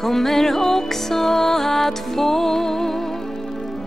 kommer också att få.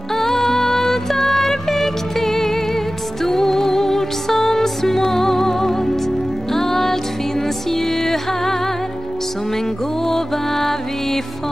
Allt är viktigt, stort som smått. Allt finns ju här som en gåva vi fått.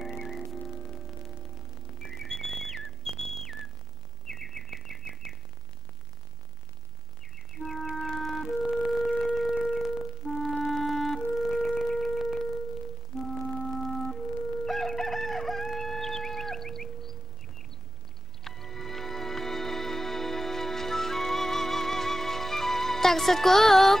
Att gå upp.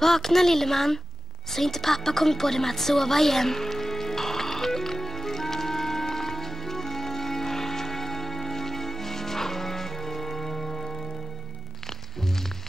Vakna lille man, så inte pappa kommer på dig med att sova igen.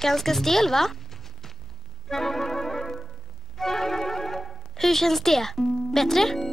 Ganska stel va? Hur känns det? Bättre?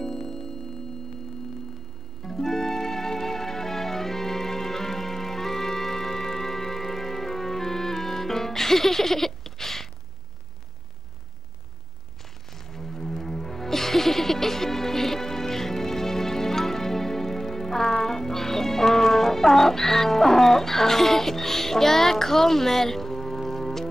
Jag kommer.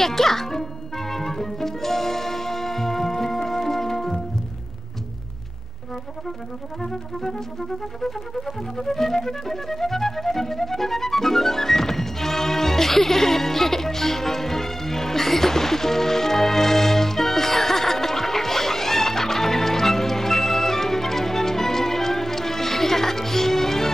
Så, du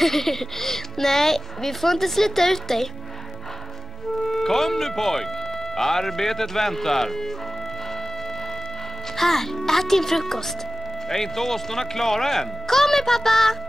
Nej, vi får inte slita ut dig. Kom nu pojk! Arbetet väntar. Här, ät din frukost. Är inte åsnorna klara än? Kommer pappa!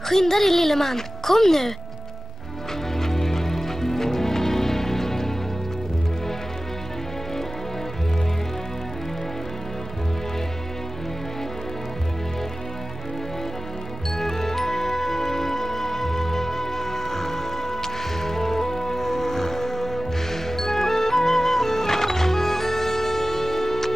Skynda dig lille man, kom nu.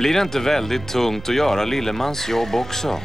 Blir det inte väldigt tungt att göra Lillemans jobb också?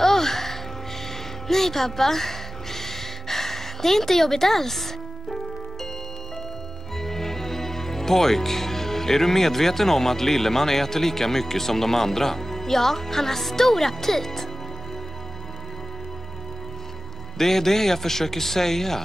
Åh, nej pappa. Det är inte jobbigt alls. Pojk, är du medveten om att Lilleman äter lika mycket som de andra? Ja, han har stor aptit. Det är det jag försöker säga.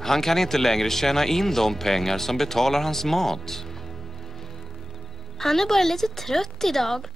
Han kan inte längre tjäna in de pengar som betalar hans mat. Han är bara lite trött idag.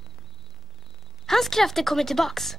Hans krafter kommer tillbaks.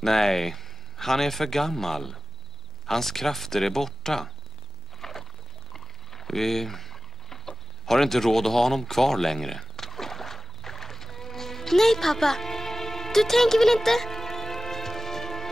Nej, han är för gammal. Hans krafter är borta. Vi har inte råd att ha honom kvar längre. Nej pappa, du tänker väl inte?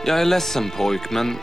Jag är ledsen pojk, men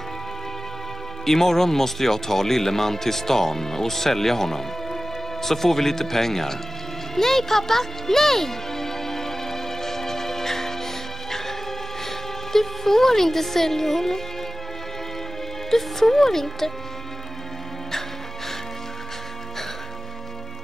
imorgon måste jag ta Lilleman till stan och sälja honom. Så får vi lite pengar. Nej pappa, nej! Du får inte sälja honom. Du får inte.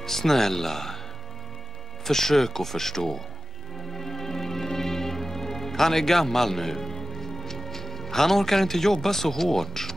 Snälla, försök att förstå. Han är gammal nu. Han orkar inte jobba så hårt.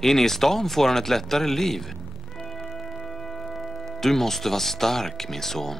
Inne i stan får han ett lättare liv. Du måste vara stark, min son.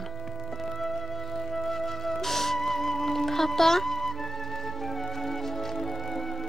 Pappa,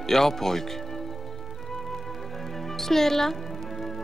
Ja, pojk. snälla.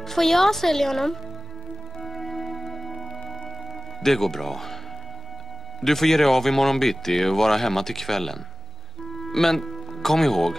Får jag sälja honom? Det går bra. Du får ge dig av imorgon bitti och vara hemma till kvällen. Men kom ihåg,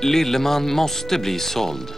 Lilleman måste bli såld.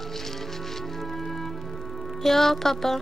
Ja, pappa.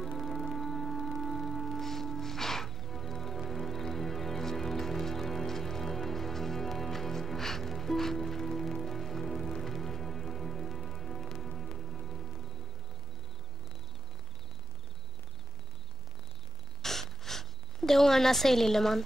Det ordnar sig, Lilleman.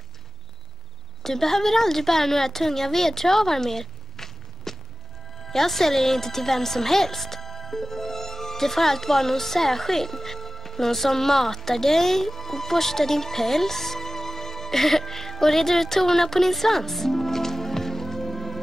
Du behöver aldrig bära några tunga vedtravar mer. Jag säljer inte till vem som helst. Det får allt vara någon särskild. Någon som matar dig och borstar din päls. och reder ut torna på din svans.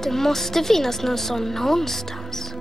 Det måste finnas någon sån någonstans.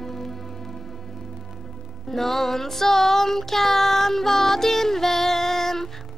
Någon som kan vara din vän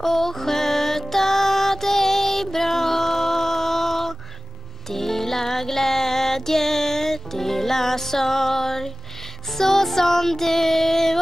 och sköta dig bra. Dela glädje, dela sorg så som du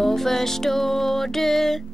Då förstår du,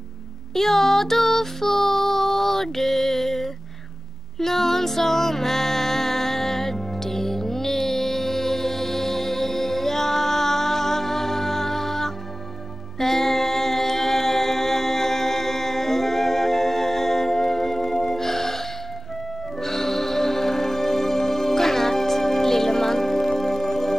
ja då får du någon som är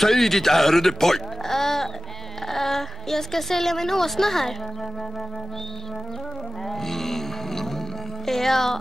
Säg ditt ärende pojk. Eh, eh, jag ska sälja min åsna här. Ja,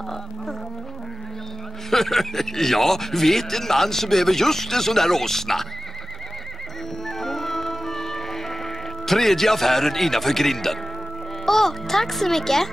Jag vet en man som behöver just en sån där åsna. Tredje affären innanför grinden. Åh, tack så mycket.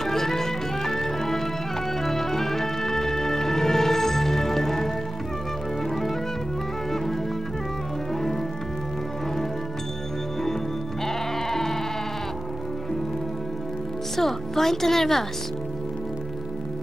Så, var inte nervös.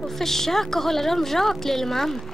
Och försök att hålla dem rakt, lille man.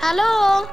Hallå?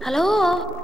Hallå?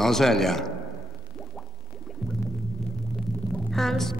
Att sälja? Hans,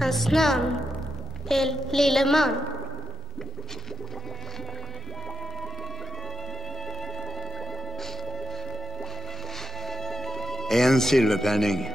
hans namn är Lille man. En silverpenning.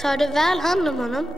Tar du väl hand om honom?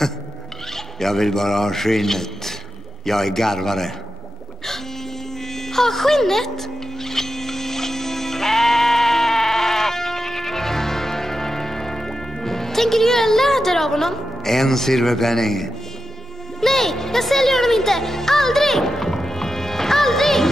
Jag vill bara ha skinnet. Jag är garvare. Ha skinnet! Tänker du göra läder av honom? En silverpenning. Nej, jag säljer honom inte! Aldrig! Aldrig!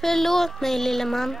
Förlåt mig, lille man.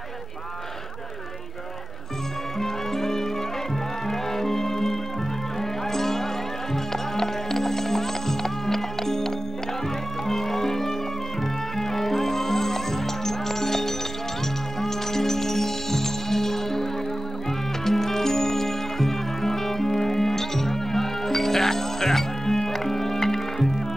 Ha, ha, ha.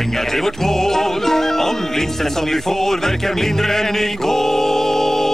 Pengar är vårt mål. Om vinsten som vi får verkar mindre än igår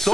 Så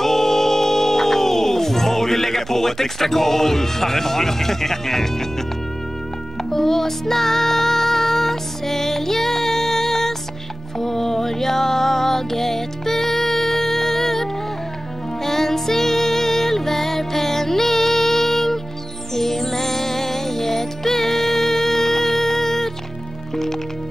får vi lägga på ett extra kol Åsna säljes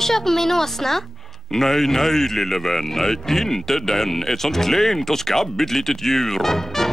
du köpa min åsna? Nej, nej, lille vän, nej, inte den. Ett sånt klent och skabbigt litet djur.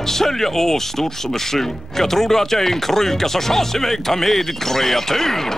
Sälja åsnor som är sjuka. Tror du att jag är en kruka så schas iväg, ta med ditt kreatur.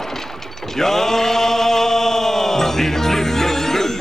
Ja!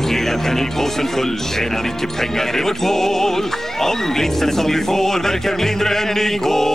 Hela penningpåsen full. Tjäna mycket pengar är vårt mål. Om vinsten som vi får verkar mindre än igår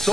så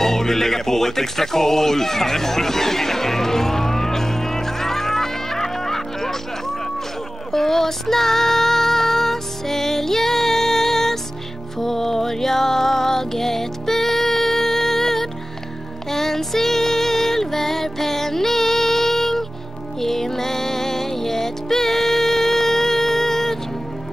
får vi lägga på ett extra kol.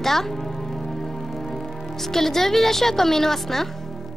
Ursäkta? Skulle du vilja köpa min åsna?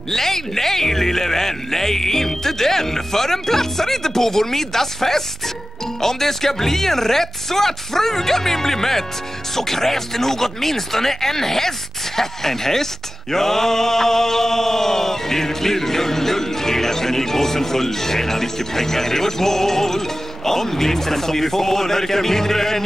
Nej, nej, lille vän. Nej, inte den. För den platsar inte på vår middagsfest. Om det ska bli en rätt så att frugan min blir mätt så krävs det nog åtminstone en häst. En häst? Ja! Klirr, klirr, lull, lull, hela penningpåsen full. Tjäna mycket pengar är vårt mål. Om vinsten som vi får verkar mindre än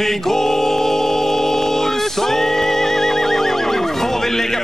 igår så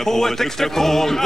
på ett extra kol.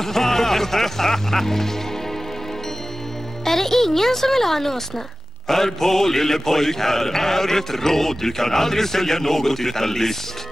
Är det ingen som vill ha en åsna? Här på lille pojk, här är ett råd. Du kan aldrig sälja något utan list.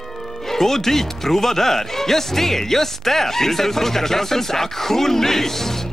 Gå dit, prova där. Just det, just det. Finns en första klassens auktionist.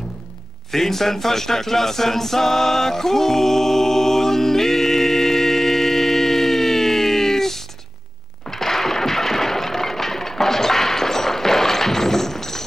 Finns en första klassens auktionist.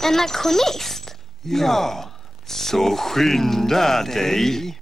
En auktionist? Ja, så skynda dig.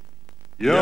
Ja,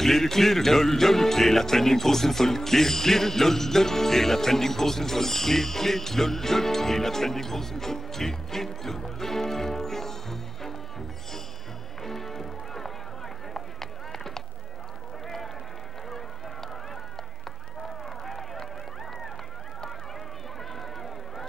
klirr, klirr, lull, lull, hela penningpåsen full. Klirr, klirr, lull, lull, hela penningpåsen full. Klirr, klirr, lull, lull, hela penningpåsen full. Klirr, klirr, lull, lull.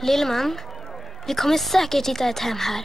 Lilleman, vi kommer säkert hitta ett hem här.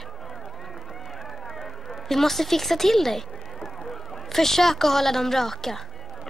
Vi måste fixa till dig. Försök att hålla dem raka.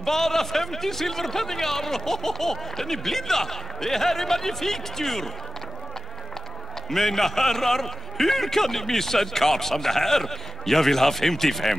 Bara 50 silverpenningar! Ho, ho, ho. Är ni blinda? Det här är magnifikt djur! Mina herrar, hur kan ni missa ett kap som det här? Jag vill ha 55.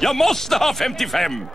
Jag måste ha 55!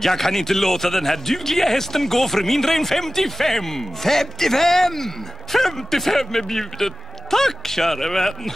Jag kan inte låta den här dugliga hästen gå för mindre än 55! 55! 55 är bjudet. Tack, käre vän.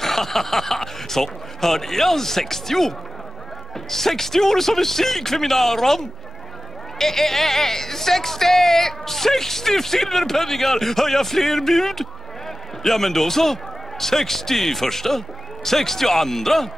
Så, hörde jag 60? 60 år som musik för mina öron. Eh, 60! 60 silverpenningar! Har jag fler bud? Ja, men då så. 60 första, 60 andra.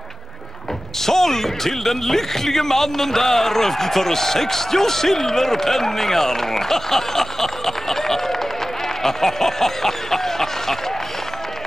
Såld till den lycklige mannen där för 60 silverpenningar.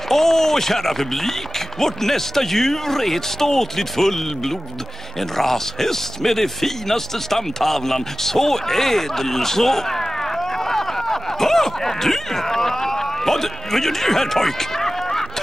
Åh, kära publik! Vårt nästa djur är ett ståtligt fullblod. En rashäst med det finaste stamtavlan. Så ädel, så... Va? Du? Vad, vad gör du här pojk?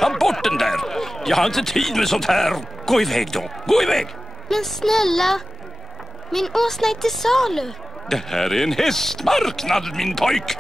Ta bort den där. Jag har inte tid med sånt här. Gå iväg då. Gå iväg. Men snälla, min åsna är till salu. Det här är en hästmarknad, min pojk.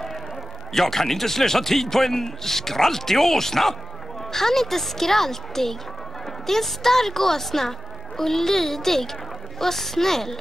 Jag kan inte slösa tid på en skraltig åsna. Han är inte skraltig. Det är en stark åsna och lydig och snäll.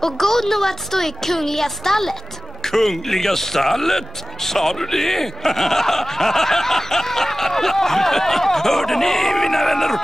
Och god nog att stå i kungliga stallet. Kungliga stallet, sa du det? Hörde ni, mina vänner?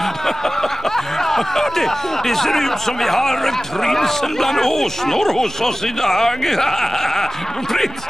Det, det ser ut som vi har prinsen bland åsnor hos oss idag. Prins!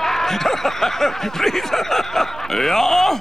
Prins! Ja,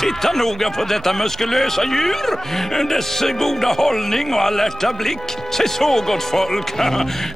titta noga på detta muskulösa djur. Dess goda hållning och alerta blick. Se så, gott folk.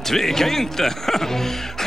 Tveka inte.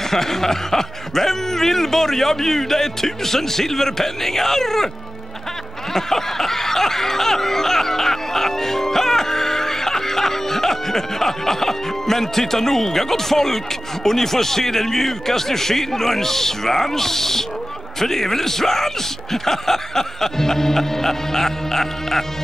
Vem vill börja bjuda ett tusen silverpenningar? Men titta noga gott folk och ni får se den mjukaste skinn och en svans. För det är väl en svans?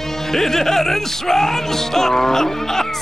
är det här en svans?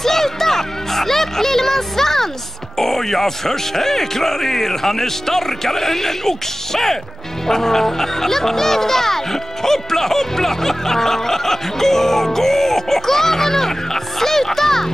Sluta! Släpp Lillemans svans! Och jag försäkrar er, han är starkare än en oxe! Låt bli det där! Hoppla, hoppla! Gå, gå! Gå honom! Sluta!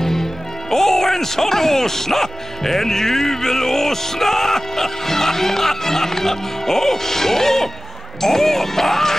Åh, en sån åsna! En jubelåsna! Åh, åh, åh!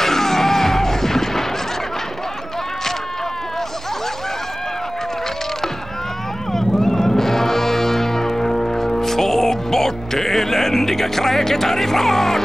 Flyga kräket härifrån!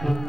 Hm.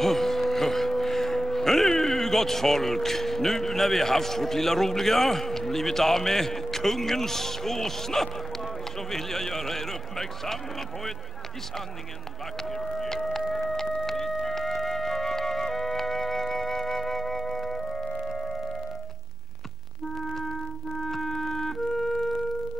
Hm. Hm. gott folk. Nu när vi har haft vårt lilla roliga, blivit av med kungens åsna, så vill jag göra er uppmärksamma på sanningen vackert djur.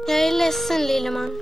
Jag är ledsen.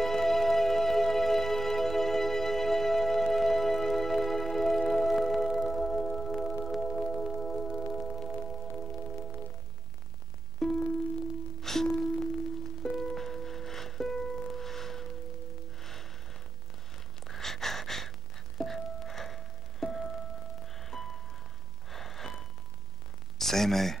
Säg mig,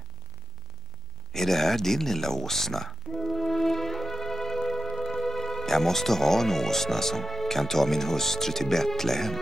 är det här din lilla åsna? Jag måste ha en åsna som kan ta min hustru till Betlehem.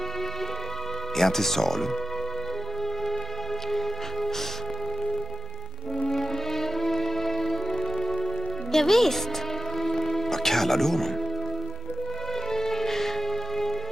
Är han till salu? Ja, visst. Vad kallar du honom?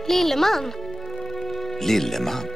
Lilleman. Lilleman.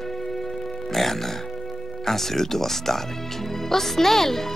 Men eh, han ser ut att vara stark. Och snäll.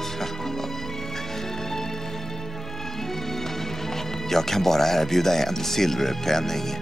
Jag kan bara erbjuda en silverpenning.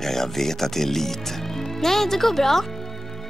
Ja, jag vet att det är lite. Nej, det går bra.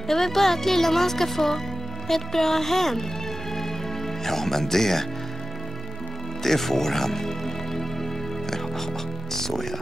Jag vill bara att Lilleman ska få ett bra hem. Ja, men det... Det får han. Ja, så ja.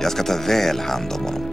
Jag ska ta väl hand om honom.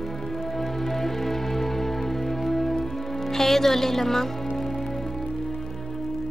Hej då, Lilleman.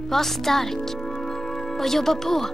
Var stark och jobba på.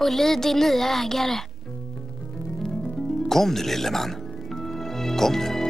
Och lyd din nya ägare. Kom nu, lille man. Kom nu.